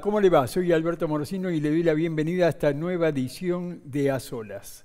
¿cómo le va? Soy Alberto Morosino y le doy la bienvenida a esta nueva edición de A Solas.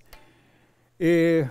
Eh,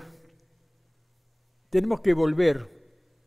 tenemos que volver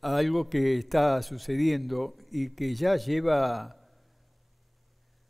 a algo que está sucediendo y que ya lleva,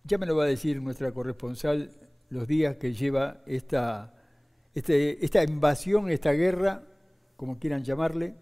ya me lo va a decir nuestra corresponsal, los días que lleva esta, este, esta invasión, esta guerra, como quieran llamarle,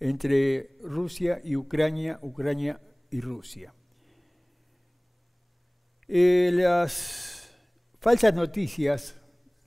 entre Rusia y Ucrania, Ucrania y Rusia. Eh, las falsas noticias,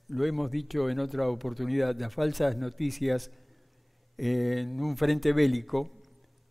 lo hemos dicho en otra oportunidad, las falsas noticias en un frente bélico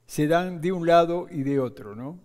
se dan de un lado y de otro, ¿no?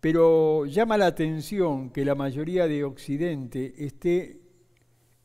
Pero llama la atención que la mayoría de Occidente esté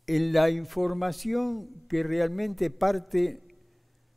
en la información que realmente parte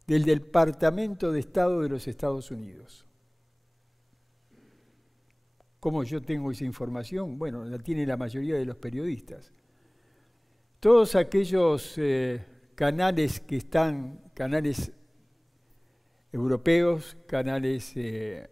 del Departamento de Estado de los Estados Unidos. ¿Cómo yo tengo esa información? Bueno, la tiene la mayoría de los periodistas. Todos aquellos eh, canales que están, canales europeos, canales eh,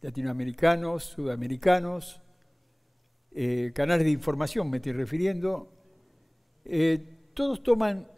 latinoamericanos, sudamericanos, eh, canales de información me estoy refiriendo, todos toman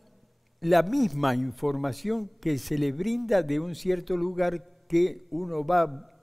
la misma información que se le brinda de un cierto lugar que uno va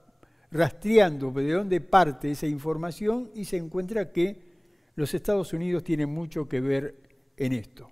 rastreando de dónde parte esa información y se encuentra que los Estados Unidos tienen mucho que ver en esto.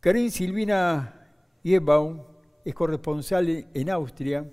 Karin Silvina Yebaum es corresponsal en Austria.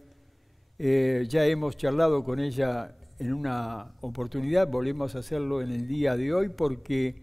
Eh, ya hemos charlado con ella en una oportunidad, volvemos a hacerlo en el día de hoy porque,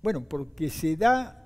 bueno, porque se da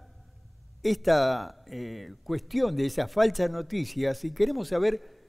esta eh, cuestión de esas falsas noticias y queremos saber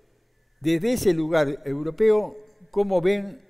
desde ese lugar europeo, ¿cómo ven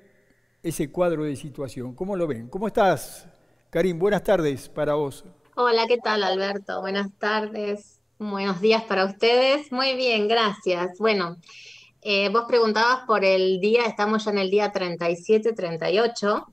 ese cuadro de situación? ¿Cómo lo ven? ¿Cómo estás, Karim? Buenas tardes para vos. Hola, ¿qué tal, Alberto? Buenas tardes. Buenos días para ustedes. Muy bien, gracias. Bueno, eh, vos preguntabas por el día, estamos ya en el día 37, 38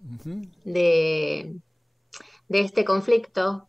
de, de este conflicto.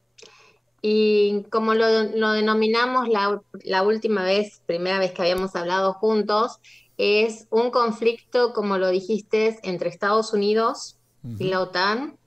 Y como lo, denominamos la, última vez, primera vez que habíamos hablado juntos, es un conflicto, como lo dijiste, entre Estados Unidos y la OTAN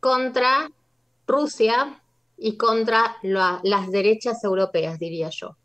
contra Rusia y contra las derechas europeas, diría yo,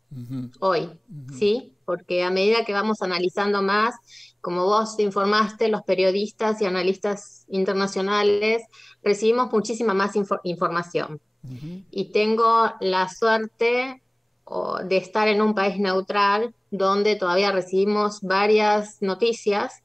hoy, ¿sí? Porque a medida que vamos analizando más, como vos informaste, los periodistas y analistas internacionales recibimos muchísima más información. Y tengo la suerte de estar en un país neutral donde todavía recibimos varias noticias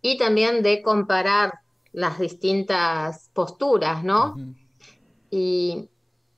y también de comparar las distintas posturas, ¿no? Y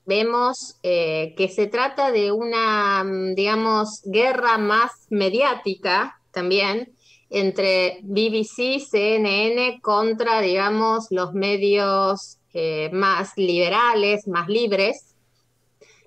vemos eh, que se trata de una, digamos, guerra más mediática también entre BBC, CNN contra, digamos, los medios eh, más liberales, más libres,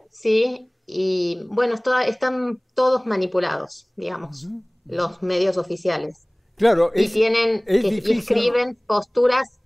¿sí? Y bueno, están todos manipulados, digamos, los medios oficiales. Claro, y tienen y escriben posturas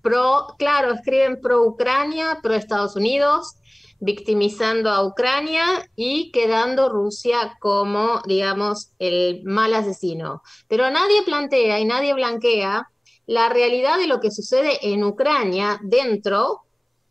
pro, claro, escriben pro Ucrania, pro Estados Unidos, victimizando a Ucrania y quedando Rusia como, digamos, el mal asesino. Pero nadie plantea y nadie blanquea la realidad de lo que sucede en Ucrania dentro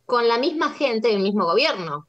con la misma gente del mismo gobierno,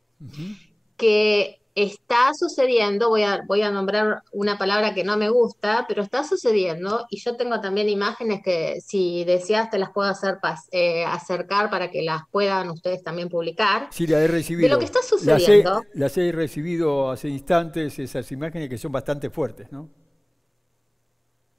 que está sucediendo, voy a, voy a nombrar una palabra que no me gusta, pero está sucediendo, y yo tengo también imágenes que si deseas te las puedo hacer eh, acercar para que las puedan ustedes también publicar. Sí, la he recibido. De lo que está sucediendo. las he recibido hace instantes, esas imágenes que son bastante fuertes, ¿no?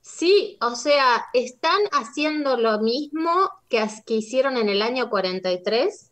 Sí, o sea, están haciendo lo mismo que, que hicieron en el año 43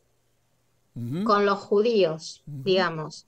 con los judíos, digamos.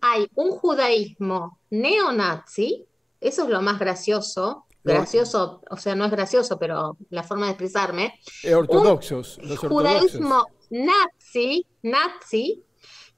Hay un judaísmo neonazi, eso es lo más gracioso, gracioso, o sea, no es gracioso, pero la forma de expresarme. Eh, ortodoxos, los Judaísmo nazi, nazi,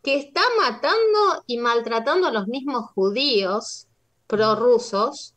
que está matando y maltratando a los mismos judíos prorrusos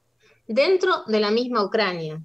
dentro de la misma Ucrania.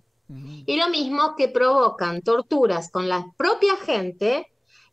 Y lo mismo que provocan torturas con la propia gente,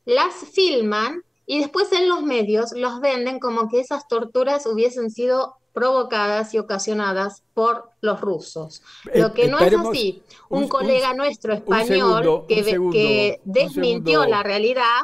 las filman y después en los medios los venden como que esas torturas hubiesen sido provocadas y ocasionadas por los rusos. Eh, Lo que no es así. Un, colega nuestro español que, desmintió la realidad.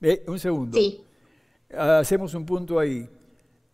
Eh, un segundo. Sí. Hacemos un punto ahí.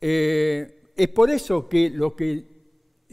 Eh, es por eso que los que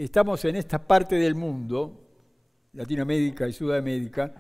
estamos en esta parte del mundo, Latinoamérica y Sudamérica,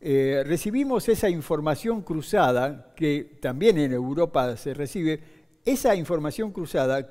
recibimos esa información cruzada, que también en Europa se recibe, esa información cruzada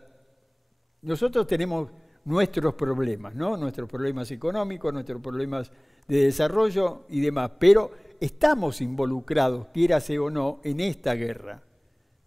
nosotros tenemos nuestros problemas, ¿no? Nuestros problemas económicos, nuestros problemas de desarrollo y demás, pero estamos involucrados, quierase o no, en esta guerra.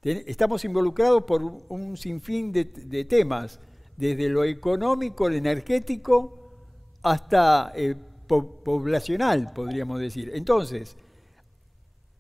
Estamos involucrados por un sinfín de, temas, desde lo económico, lo energético, hasta eh, poblacional, podríamos decir. Entonces,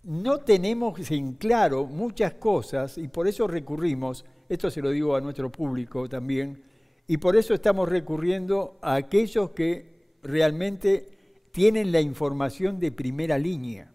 no tenemos en claro muchas cosas y por eso recurrimos esto se lo digo a nuestro público también. Y por eso estamos recurriendo a aquellos que realmente tienen la información de primera línea.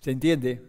¿Se entiende?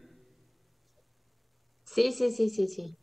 Sí, sí, sí, sí, sí.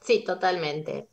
Sí, totalmente.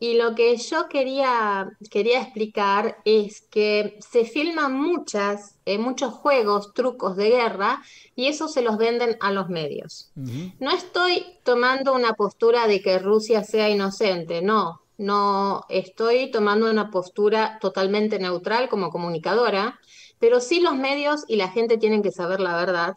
Y lo que yo quería, quería explicar es que se filman muchas, eh, muchos juegos, trucos de guerra, y eso se los venden a los medios. No estoy tomando una postura de que Rusia sea inocente, no, no estoy tomando una postura totalmente neutral como comunicadora, pero sí los medios y la gente tienen que saber la verdad,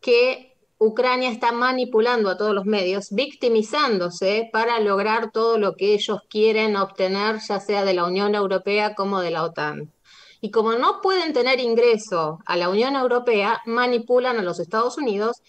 que Ucrania está manipulando a todos los medios, victimizándose para lograr todo lo que ellos quieren obtener, ya sea de la Unión Europea como de la OTAN. Y como no pueden tener ingreso a la Unión Europea, manipulan a los Estados Unidos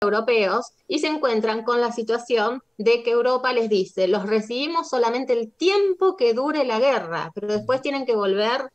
europeos y se encuentran con la situación de que Europa les dice, los recibimos solamente el tiempo que dure la guerra, pero después tienen que volver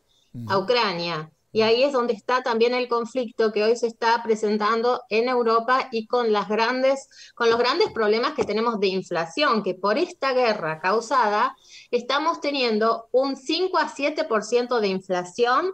a Ucrania. Y ahí es donde está también el conflicto que hoy se está presentando en Europa y con, las grandes, con los grandes problemas que tenemos de inflación, que por esta guerra causada estamos teniendo un 5 a 7% de inflación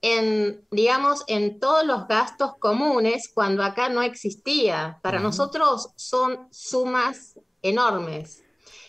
en, digamos, en todos los gastos comunes cuando acá no existía. Para nosotros son sumas enormes.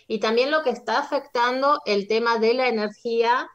Y también lo que está afectando el tema de la energía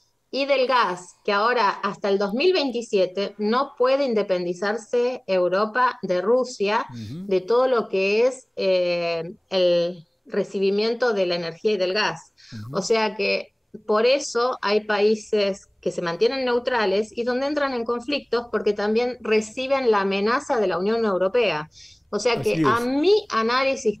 y del gas, que ahora hasta el 2027 no puede independizarse Europa de Rusia, de todo lo que es eh, el recibimiento de la energía y del gas. O sea que por eso hay países que se mantienen neutrales y donde entran en conflictos porque también reciben la amenaza de la Unión Europea. O sea que a mi análisis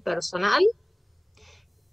personal,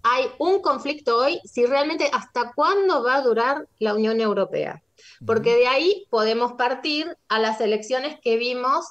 hay un conflicto hoy si realmente hasta cuándo va a durar la Unión Europea. Porque de ahí podemos partir a las elecciones que vimos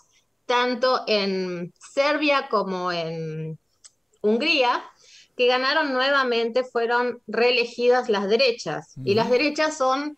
tanto en Serbia como en Hungría, que ganaron nuevamente, fueron reelegidas las derechas. Y las derechas son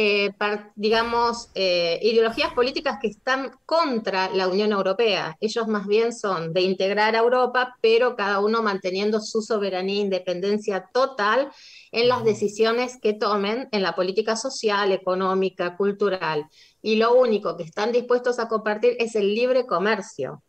eh, digamos, eh, ideologías políticas que están contra la Unión Europea. Ellos más bien son de integrar a Europa, pero cada uno manteniendo su soberanía e independencia total en las decisiones que tomen en la política social, económica, cultural. Y lo único que están dispuestos a compartir es el libre comercio.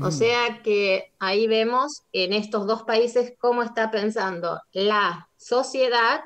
O sea que ahí vemos en estos dos países cómo está pensando la sociedad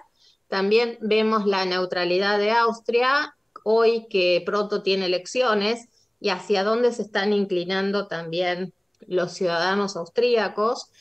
también vemos la neutralidad de Austria, hoy que pronto tiene elecciones, y hacia dónde se están inclinando también los ciudadanos austríacos.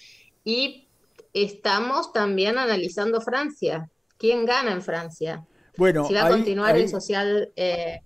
Y estamos también analizando Francia. ¿Quién gana en Francia? Bueno, si va a continuar el social. Eh,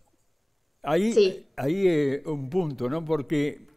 ahí ahí eh, un punto, ¿no? Porque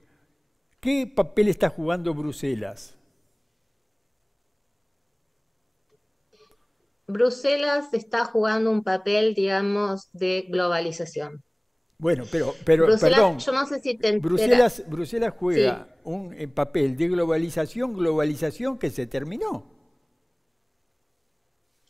¿qué papel está jugando Bruselas? Bruselas está jugando un papel, digamos, de globalización. Bueno, pero, pero perdón, yo no sé si te Bruselas, Bruselas juega un eh, papel de globalización, globalización que se terminó.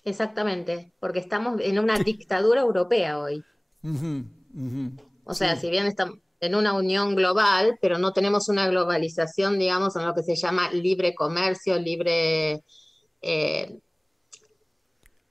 Exactamente, porque estamos en una dictadura europea hoy. o sea, si bien estamos en una unión global, pero no tenemos una globalización, digamos, en lo que se llama libre comercio, libre eh,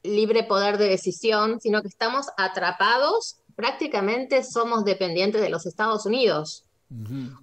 libre poder de decisión, sino que estamos atrapados prácticamente somos dependientes de los Estados Unidos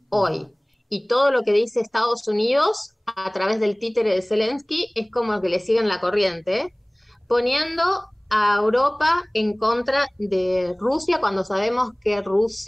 hoy. Y todo lo que dice Estados Unidos a través del títere de Zelensky es como que le siguen la corriente, poniendo a Europa en contra de Rusia cuando sabemos que,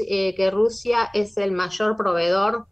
eh, que Rusia es el mayor proveedor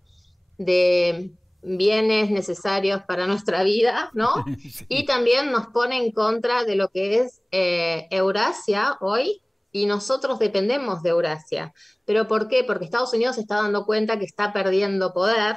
de bienes necesarios para nuestra vida, ¿no? Y también nos pone en contra de lo que es eh, Eurasia hoy, y nosotros dependemos de Eurasia. ¿Pero por qué? Porque Estados Unidos se está dando cuenta que está perdiendo poder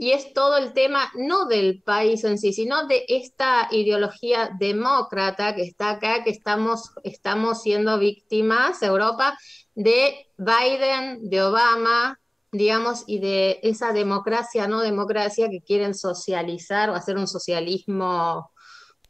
y es todo el tema no del país en sí, sino de esta ideología demócrata que está acá, que estamos, estamos siendo víctimas, Europa, de Biden, de Obama, digamos, y de esa democracia, no democracia, que quieren socializar o hacer un socialismo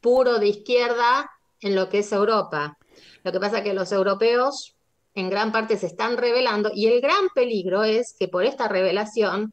puro de izquierda en lo que es Europa. Lo que pasa es que los europeos en gran parte se están revelando y el gran peligro es que por esta revelación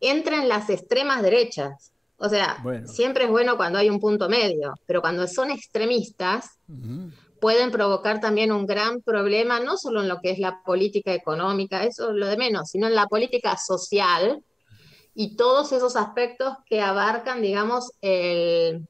entran las extremas derechas. O sea, siempre es bueno cuando hay un punto medio, pero cuando son extremistas, pueden provocar también un gran problema, no solo en lo que es la política económica, eso es lo de menos, sino en la política social y todos esos aspectos que abarcan, digamos, el,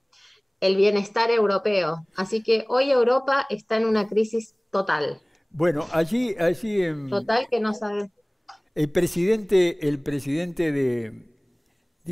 el bienestar europeo. Así que hoy Europa está en una crisis total. Bueno, allí, allí en... Total que no sabe. El presidente, el presidente de,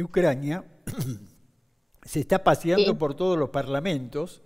Ucrania se está paseando por todos los parlamentos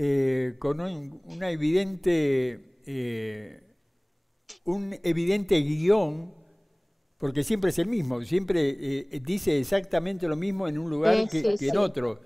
eh, con una evidente, eh, un evidente guion, porque siempre es el mismo, siempre eh, dice exactamente lo mismo en un lugar que, en otro.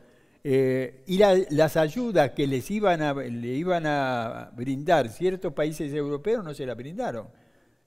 y las ayudas que les iban a, le iban a brindar ciertos países europeos no se las brindaron.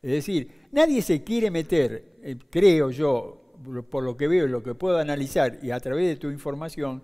Es decir, nadie se quiere meter, creo yo, por lo que veo y lo que puedo analizar y a través de tu información,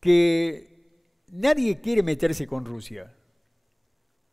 que nadie quiere meterse con Rusia.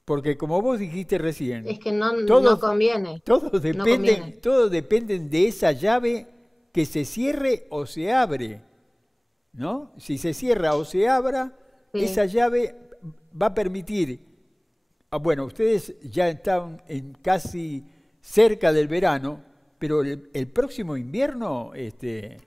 Porque como vos dijiste recién, es que no, no conviene. Todos dependen, todos dependen de esa llave que se cierre o se abre. ¿No? Si se cierra o se abra, esa llave va a permitir Ah, bueno, ustedes ya están en casi cerca del verano, pero el, próximo invierno, este,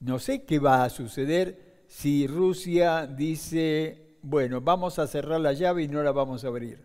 no sé qué va a suceder si Rusia dice, bueno, vamos a cerrar la llave y no la vamos a abrir.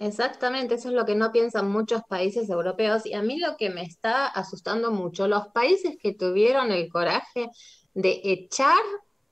Exactamente, eso es lo que no piensan muchos países europeos y a mí lo que me está asustando mucho, los países que tuvieron el coraje de echar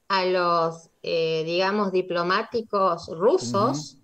a los, eh, digamos, diplomáticos rusos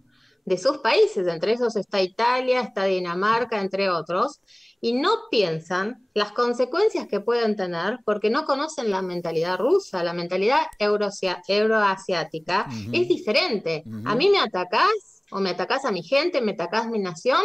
de sus países, entre esos está Italia, está Dinamarca, entre otros, y no piensan las consecuencias que pueden tener porque no conocen la mentalidad rusa, la mentalidad euroasiática es diferente. A mí me atacás o me atacás a mi gente, me atacás mi nación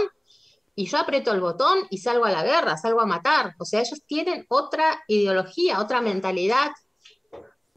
y yo aprieto el botón y salgo a la guerra, salgo a matar. O sea, ellos tienen otra ideología, otra mentalidad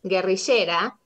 guerrillera,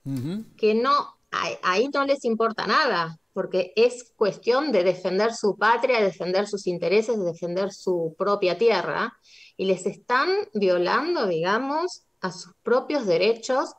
que no, ahí no les importa nada, porque es cuestión de defender su patria, de defender sus intereses, de defender su propia tierra, y les están violando, digamos, a sus propios derechos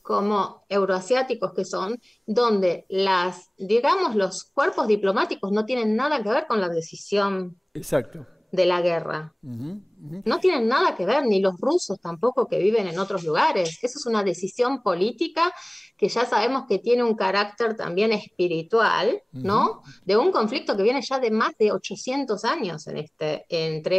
como euroasiáticos que son, donde las, digamos, los cuerpos diplomáticos no tienen nada que ver con la decisión Exacto de la guerra. No tienen nada que ver, ni los rusos tampoco que viven en otros lugares. Eso es una decisión política que ya sabemos que tiene un carácter también espiritual, ¿no? De un conflicto que viene ya de más de 800 años en este, entre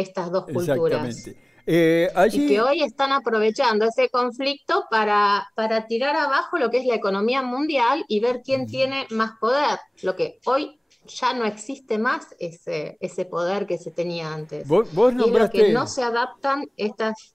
estas dos culturas. Eh, y que hoy están aprovechando ese conflicto para, para tirar abajo lo que es la economía mundial y ver quién tiene más poder, lo que hoy ya no existe más ese, ese poder que se tenía antes. Vos, nombraste, y que no se adaptan estas...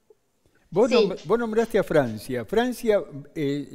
Vos, nombraste a Francia. Francia, eh,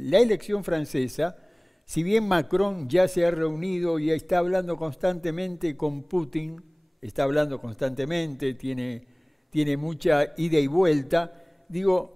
la elección francesa, si bien Macron ya se ha reunido y está hablando constantemente con Putin, está hablando constantemente, tiene, tiene mucha ida y vuelta, digo,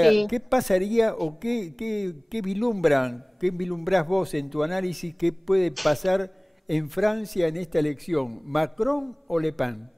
¿Qué, ¿Qué pasaría o qué, qué, qué vilumbran, qué vilumbras vos en tu análisis qué puede pasar en Francia en esta elección? ¿Macron o Le Pen?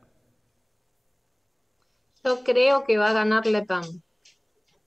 Yo creo que va a ganar Le Pen.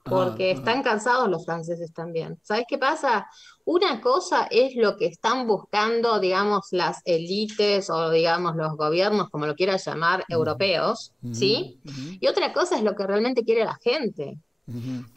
porque están cansados los franceses también. ¿Sabes qué pasa? Una cosa es lo que están buscando, digamos, las élites o, digamos, los gobiernos, como lo quieras llamar, europeos, ¿sí? Y otra cosa es lo que realmente quiere la gente.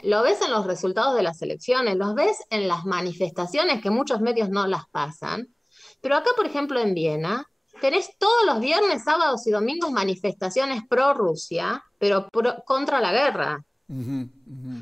Lo ves en los resultados de las elecciones, los ves en las manifestaciones que muchos medios no las pasan, pero acá, por ejemplo, en Viena, tenés todos los viernes, sábados y domingos manifestaciones pro Rusia, pero contra la guerra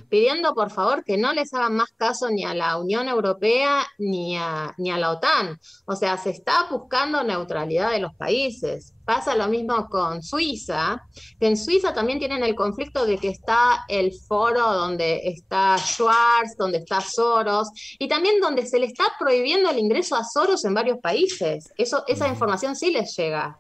pidiendo por favor que no les hagan más caso ni a la Unión Europea ni a, ni a la OTAN. O sea, se está buscando neutralidad de los países. Pasa lo mismo con Suiza, que en Suiza también tienen el conflicto de que está el foro donde está Schwarz, donde está Soros, y también donde se le está prohibiendo el ingreso a Soros en varios países. Eso, esa información sí les llega.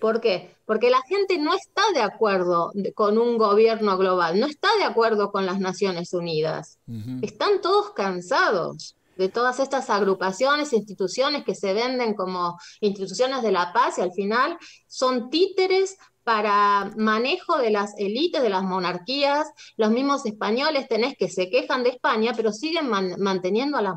¿Por qué? Porque la gente no está de acuerdo con un gobierno global, no está de acuerdo con las Naciones Unidas. Están todos cansados de todas estas agrupaciones, instituciones que se venden como instituciones de la paz y al final son títeres para manejo de las élites, de las monarquías. Los mismos españoles tenés que se quejan de España, pero siguen manteniendo a las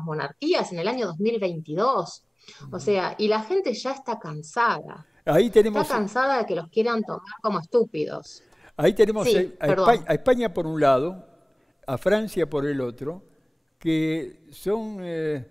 monarquías en el año 2022. O sea, y la gente ya está cansada. Ahí tenemos, Está cansada de que los quieran tomar como estúpidos. Ahí tenemos a, España, por un lado, a Francia por el otro, que son... Eh,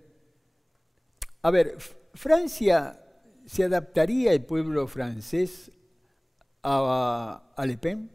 a ver, Francia, ¿se adaptaría el pueblo francés a, a Le Pen?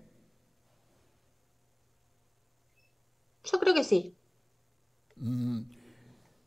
Yo creo que sí. Mm.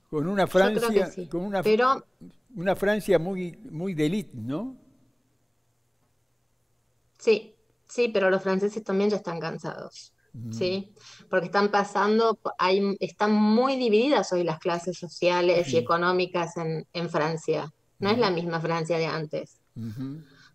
Con una Francia, con una, una Francia muy, muy de élite, ¿no? Sí, sí, pero los franceses también ya están cansados, ¿sí? Porque están pasando, hay, están muy divididas hoy las clases sociales y económicas en, Francia. No es la misma Francia de antes.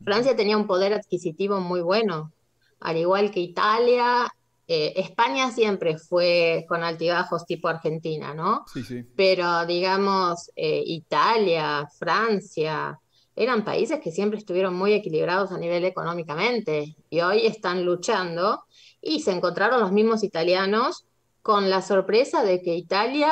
Francia tenía un poder adquisitivo muy bueno, al igual que Italia. Eh, España siempre fue con altibajos tipo Argentina, ¿no? Sí, sí. Pero digamos, eh, Italia, Francia, eran países que siempre estuvieron muy equilibrados a nivel económicamente y hoy están luchando y se encontraron los mismos italianos con la sorpresa de que Italia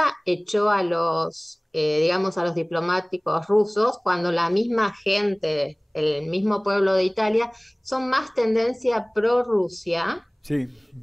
echó a los, eh, digamos, a los diplomáticos rusos cuando la misma gente, el mismo pueblo de Italia, son más tendencia pro-Rusia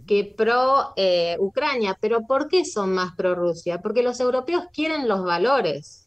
que pro-Ucrania. Pero ¿por qué son más pro-Rusia? Porque los europeos quieren los valores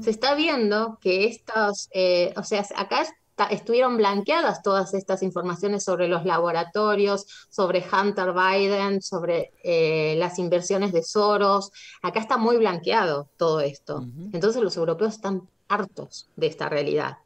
se está viendo que estos, eh, o sea, acá estuvieron blanqueadas todas estas informaciones sobre los laboratorios, sobre Hunter Biden, sobre eh, las inversiones de Soros. Acá está muy blanqueado todo esto. Entonces los europeos están hartos de esta realidad.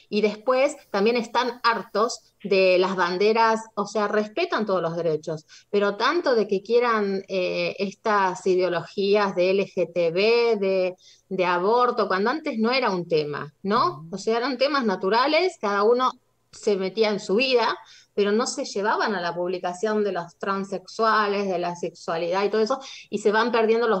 Y después también están hartos de las banderas, o sea, respetan todos los derechos, pero tanto de que quieran eh, estas ideologías de LGTB, de, de aborto, cuando antes no era un tema, ¿no? O sea, eran temas naturales, cada uno se metía en su vida, pero no se llevaban a la publicación de los transexuales, de la sexualidad y todo eso, y se van perdiendo los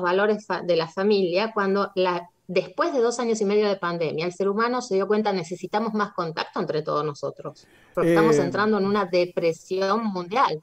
valores de la familia cuando la después de dos años y medio de pandemia, el ser humano se dio cuenta necesitamos más contacto entre todos nosotros, porque estamos eh, entrando en una depresión mundial.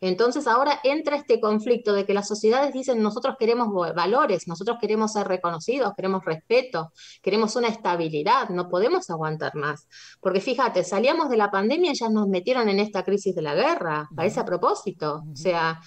Entonces ahora entra este conflicto de que las sociedades dicen nosotros queremos valores, nosotros queremos ser reconocidos, queremos respeto, queremos una estabilidad, no podemos aguantar más. Porque fíjate, salíamos de la pandemia y ya nos metieron en esta crisis de la guerra, parece a propósito. O sea,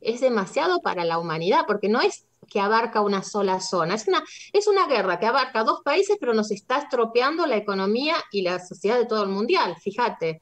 es demasiado para la humanidad, porque no es que abarca una sola zona. Es una, es una guerra que abarca dos países, pero nos está estropeando la economía y la sociedad de todo el mundial, fíjate.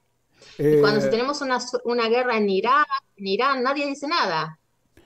cuando eh, tenemos una, una, guerra en Irak, en Irán, nadie dice nada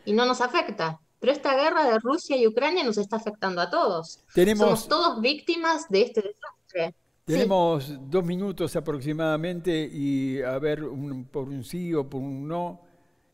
y no nos afecta. Pero esta guerra de Rusia y Ucrania nos está afectando a todos. Somos todos víctimas de este desastre. Tenemos dos minutos aproximadamente y a ver por un sí o por un no.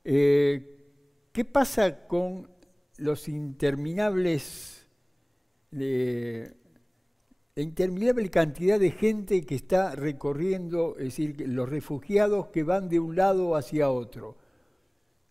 Eh, ¿Qué pasa con los interminables, la interminable cantidad de gente que está recorriendo, es decir, los refugiados que van de un lado hacia otro.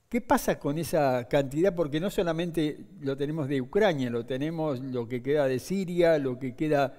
¿Qué pasa con esa cantidad? Porque no solamente lo tenemos de Ucrania, lo tenemos lo que queda de Siria, lo que queda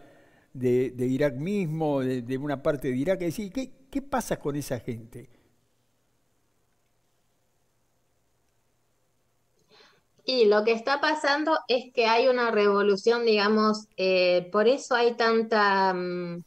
de, Irak mismo, de, una parte de Irak. Es decir, ¿qué pasa con esa gente? Y lo que está pasando es que hay una revolución, digamos, eh, por eso hay tanta, mm,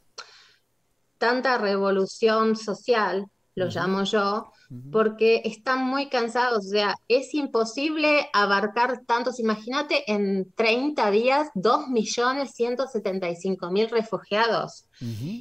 tanta revolución social, lo llamo yo, porque están muy cansados, o sea, es imposible abarcar tantos, imagínate en 30 días 2.175.000 refugiados.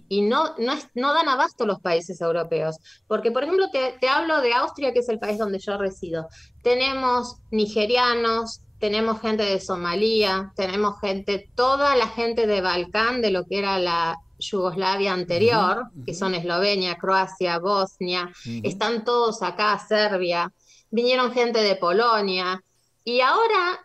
Y no, no, no, dan abasto los países europeos, porque por ejemplo te, te hablo de Austria, que es el país donde yo resido, tenemos nigerianos, tenemos gente de Somalia, tenemos gente, toda la gente de Balcán, de lo que era la Yugoslavia anterior, que son Eslovenia, Croacia, Bosnia, están todos acá, Serbia, vinieron gente de Polonia, y ahora,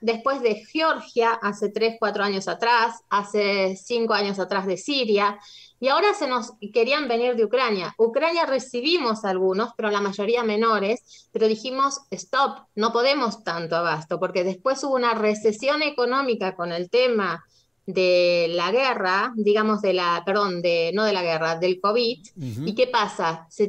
después de Georgia, hace tres, cuatro años atrás, hace cinco años atrás de Siria, y ahora se nos querían venir de Ucrania. Ucrania recibimos algunos, pero la mayoría menores, pero dijimos, stop, no podemos tanto abasto, porque después hubo una recesión económica con el tema de la guerra, digamos de la, perdón, de, no de la guerra, del COVID. ¿Y qué pasa? Se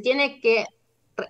tiene que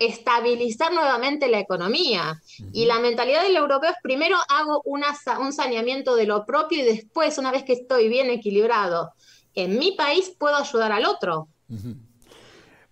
estabilizar nuevamente la economía. Y la mentalidad del europeo es primero hago una, un saneamiento de lo propio y después, una vez que estoy bien equilibrado en mi país, puedo ayudar al otro.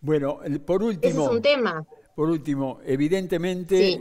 Bueno, por último... Ese es un tema. Por último, evidentemente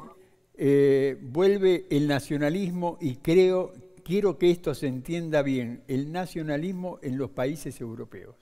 eh, vuelve el nacionalismo y creo quiero que esto se entienda bien, el nacionalismo en los países europeos.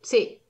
Sí,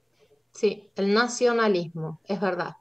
sí, el nacionalismo, es verdad.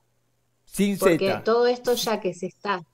Sin Porque todo esto ya que se está.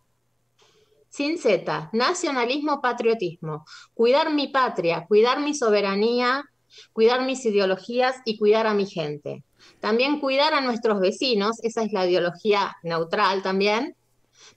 Sin Z, nacionalismo, patriotismo. Cuidar mi patria, cuidar mi soberanía, cuidar mis ideologías y cuidar a mi gente. También cuidar a nuestros vecinos, esa es la ideología neutral también,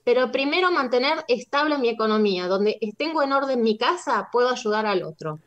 pero primero mantener estable mi economía, donde tengo en orden mi casa, puedo ayudar al otro.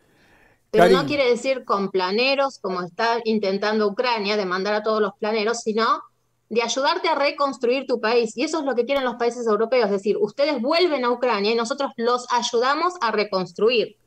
Pero no quiere decir con planeros, como está intentando Ucrania, de mandar a todos los planeros, sino de ayudarte a reconstruir tu país. Y eso es lo que quieren los países europeos, es decir, ustedes vuelven a Ucrania y nosotros los ayudamos a reconstruir.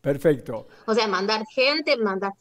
Perfecto. O sea, mandar gente, mandar,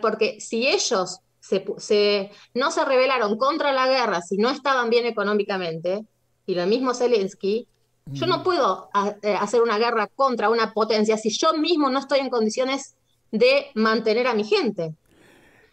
porque si ellos se, no se rebelaron contra la guerra, si no estaban bien económicamente, y lo mismo Zelensky, yo no puedo eh, hacer una guerra contra una potencia si yo mismo no estoy en condiciones de mantener a mi gente.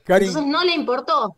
Entonces no le importó.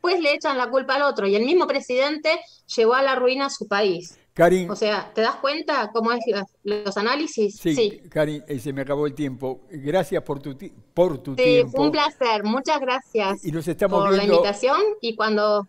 Pues le echan la culpa al otro y el mismo presidente llevó a la ruina a su país. Karin, o sea, ¿te das cuenta cómo es los análisis? Sí, sí. Karin, eh, se me acabó el tiempo. Gracias por tu, por tu tiempo. un placer. Muchas gracias y nos estamos por la invitación y cuando...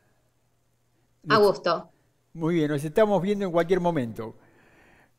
A gusto. Muy bien, nos estamos viendo en cualquier momento.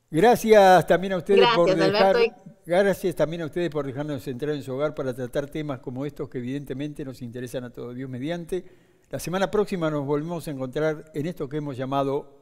Gracias también a ustedes por dejar, gracias también a ustedes por dejarnos entrar en su hogar para tratar temas como estos que evidentemente nos interesan a todos. Dios mediante. La semana próxima nos volvemos a encontrar en esto que hemos llamado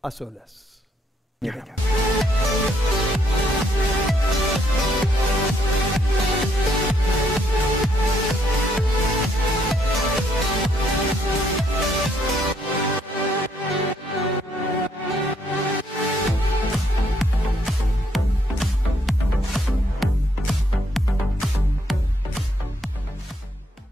a solas.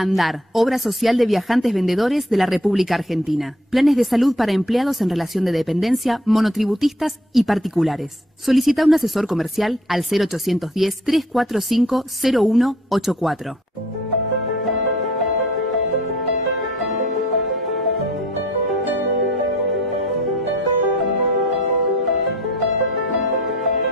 Andar, obra social de viajantes vendedores de la República Argentina. Planes de salud para empleados en relación de dependencia, monotributistas y particulares. Solicita un asesor comercial al 0810 345 0184.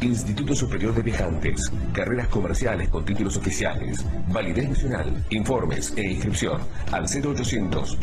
Instituto Superior de Viajantes. Carreras comerciales con títulos oficiales. Validez nacional. Informes e inscripción al 0800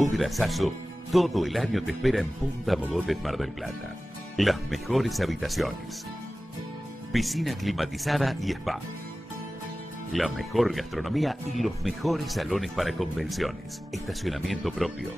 345 4373. Hotel Udrasazo, todo el año te espera en Punta Mogotes, Mar del Plata. Las mejores habitaciones. Piscina climatizada y spa. La mejor gastronomía y los mejores salones para convenciones. Estacionamiento propio.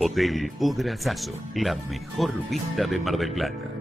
Hotel Udrasazo, la mejor vista de Mar del Plata.